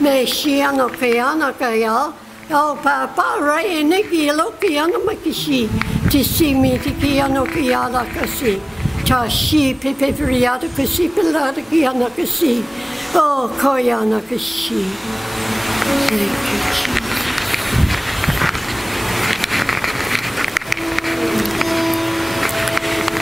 Me sia no kia no kia, o pa pa rai e ne kia lo kia no ma kisi. Te si mi te kia no kia la kasi. Ta si pe pe pria da kasi pe la da kia no kasi. O koia no kasi. Thank you, Jesus.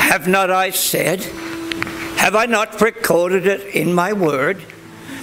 Have not I said, have I not recorded it in my word,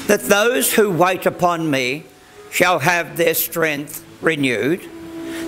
that those who wait upon me shall have their strength renewed?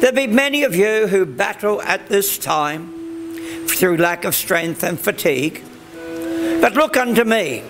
There be many of you who battle at this time through lack of strength and fatigue. But look unto me,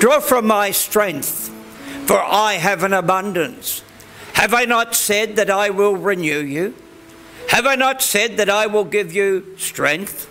draw from my strength, for I have an abundance. Have I not said that I will renew you? Have I not said that I will give you strength?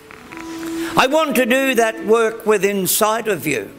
I want to do that work within inside of you.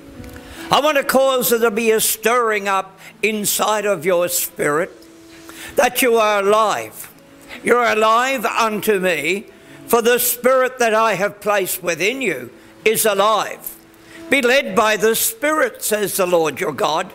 I want to cause there to be a stirring up inside of your spirit that you are alive. You're alive unto me, for the spirit that I have placed within you is alive. Be led by the Spirit, says the Lord your God,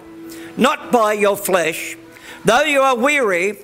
not by your flesh. Though you are weary,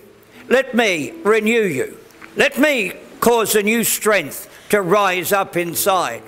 let me renew you. Let me cause a new strength to rise up inside.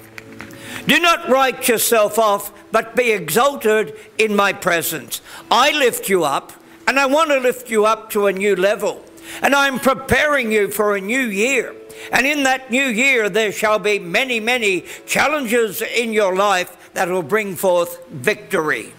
Do not write yourself off, but be exalted in my presence. I lift you up, and I want to lift you up to a new level. And I'm preparing you for a new year. And in that new year, there shall be many, many challenges in your life that will bring forth victory.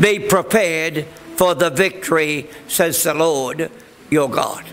Be prepared for the victory, says the Lord your God.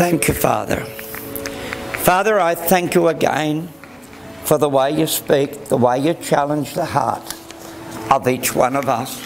Thank you, Father. Father, I thank you again for the way you speak, the way you challenge the heart of each one of us.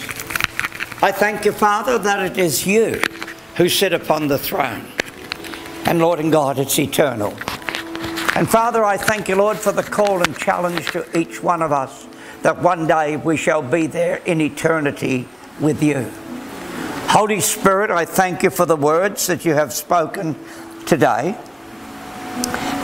I thank you, Father, that it is you who sit upon the throne. And Lord and God, it's eternal. And Father, I thank you, Lord, for the call and challenge to each one of us that one day we shall be there in eternity with you. Holy Spirit, I thank you for the words that you have spoken today.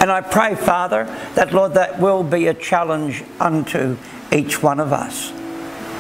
And I pray, Father, that, Lord, that will be a challenge unto each one of us.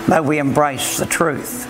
May we embrace the truth.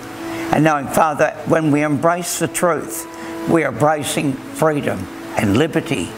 And knowing, Father, when we embrace the truth, we are embracing freedom and liberty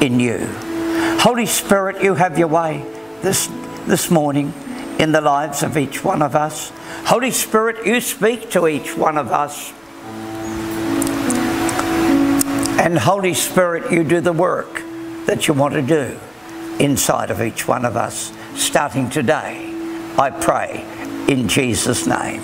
in you. Holy Spirit, you have your way this, this morning in the lives of each one of us. Holy Spirit, you speak to each one of us. And Holy Spirit, you do the work that you want to do inside of each one of us, starting today. I pray in Jesus' name.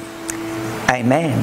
Amen.